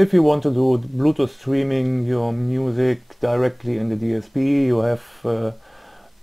if you want to do Bluetooth streaming your music directly in the DSP, you have uh,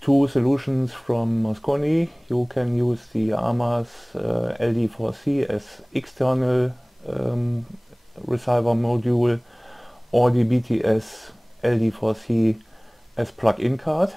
two solutions from Mosconi. You can use the AMAS uh, LD4C as external um, receiver module or the BTS LD4C as plug-in card.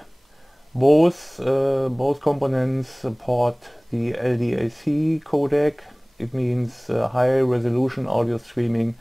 Both, uh, both components support the LDAC codec. It means uh, high resolution audio streaming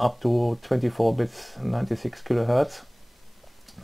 up to 24 bits 96 kilohertz.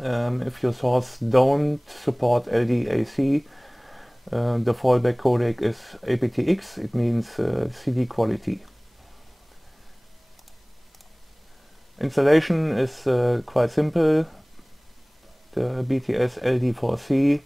Um, if your source don't support LDAC, uh, the fallback codec is aptX, it means uh, CD quality. Installation is uh, quite simple. The BTS LD4C,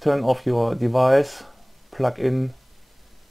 turn off your device, plug in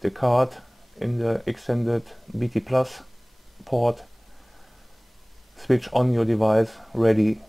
the card in the extended BT Plus port, switch on your device, ready.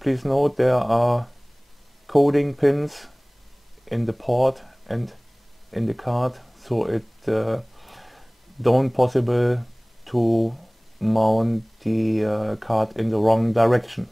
Please note there are coding pins in the port and in the card so it uh, don't possible to mount the uh, card in the wrong direction.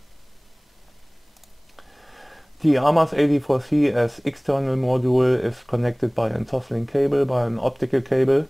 The AMAS LD4C as external module is connected by an Toslink cable, by an optical cable.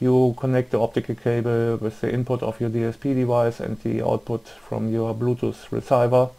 You connect the optical cable with the input of your DSP device and the output from your Bluetooth receiver.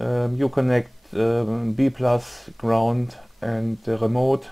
Um, you connect um, B plus ground and the remote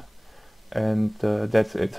and uh, that's it.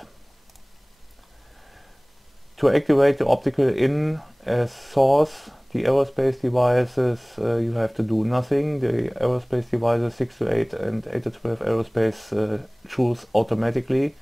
To activate the optical in as source, the aerospace devices, uh, you have to do nothing. The aerospace devices 6 to 8 and 8 to 12 aerospace uh, choose automatically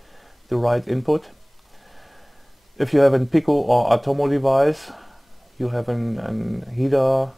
the right input. If you have a Pico or Atomo device, you have an, an header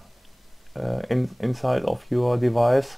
uh, in, inside of your device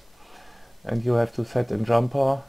and you have to set a jumper.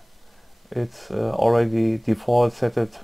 It's uh, already default set it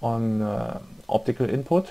on uh, optical input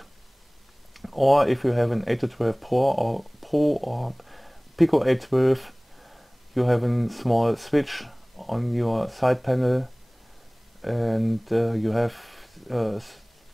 or if you have an 812 Pro or Pro or Pico 812 you have a small switch on your side panel and uh, you have uh,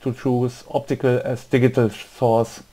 to choose optical as digital source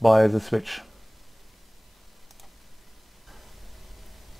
by the switch.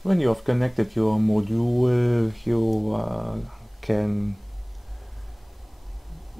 When you have connected your module you uh, can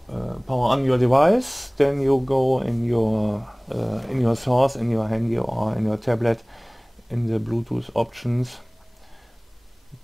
uh, power on your device, then you go in your uh, in your source, in your handy or in your tablet, in the Bluetooth options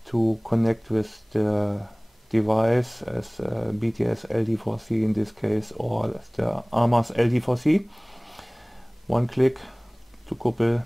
to connect with the device as uh, BTS LD4C in this case or the AMAS LD4C. One click to couple.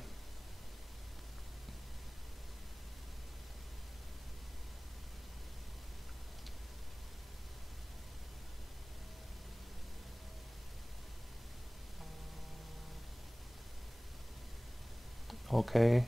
Okay.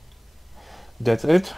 That's it.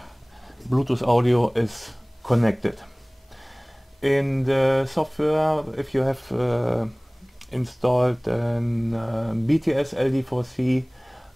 Bluetooth audio is connected in the software if you have uh, installed an uh, BTS LD4C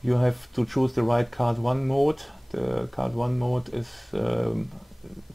you have to choose the right card 1 mode. The card 1 mode is um,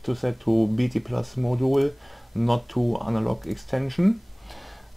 to set to BT plus module not to analog extension.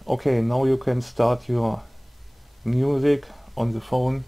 Okay now you can start your music on the phone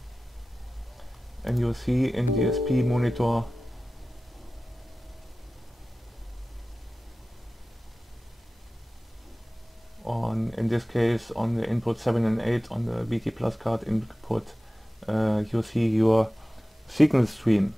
and you'll see in the SP monitor on in this case on the input 7 and 8 on the BT plus card input uh, you see your signal stream.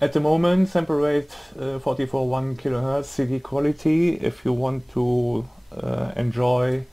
At the moment sample rate uh, 44.1 kilohertz CD quality. If you want to uh, enjoy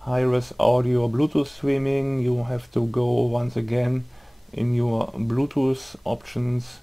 high-res audio Bluetooth streaming you have to go once again in your Bluetooth options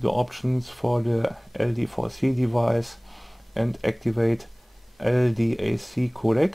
the options for the LD4C device and activate LDAC codec.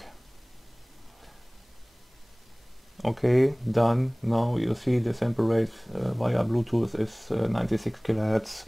Okay, done. Now you see the sample rate uh, via Bluetooth is uh, 96 kilohertz,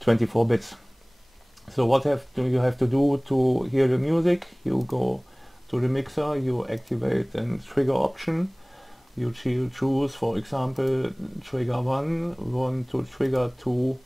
24 bits. So what have do you have to do to hear the music? You go to the mixer, you activate a trigger option you choose for example trigger 1 want to trigger 2,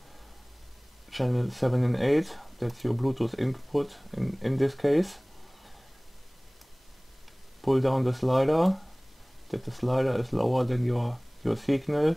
channel 7 and 8 that's your Bluetooth input in, in this case. Pull down the slider that the slider is lower than your your signal.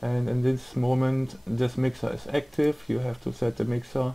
And in this moment this mixer is active. You have to set the mixer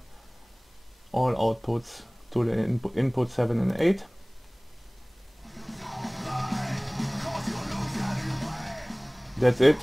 all outputs to the input, input 7 and 8 that's it.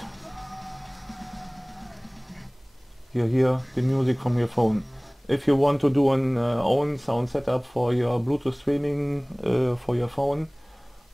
You hear the music from your phone if you want to do an uh, own sound setup for your Bluetooth streaming uh, for your phone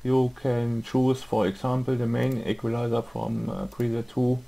you can choose for example the main equalizer from uh, preset 2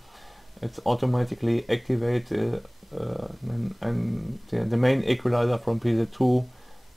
it's automatically activate uh, and, and the, the, main equalizer from preset 2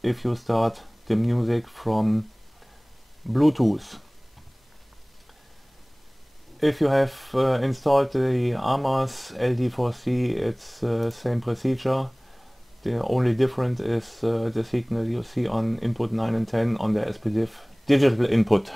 if you start the music from Bluetooth. If you have uh, installed the AMAS LD4C it's uh, same procedure the only difference is uh, the signal you see on input 9 and 10 on the SPDIF digital input.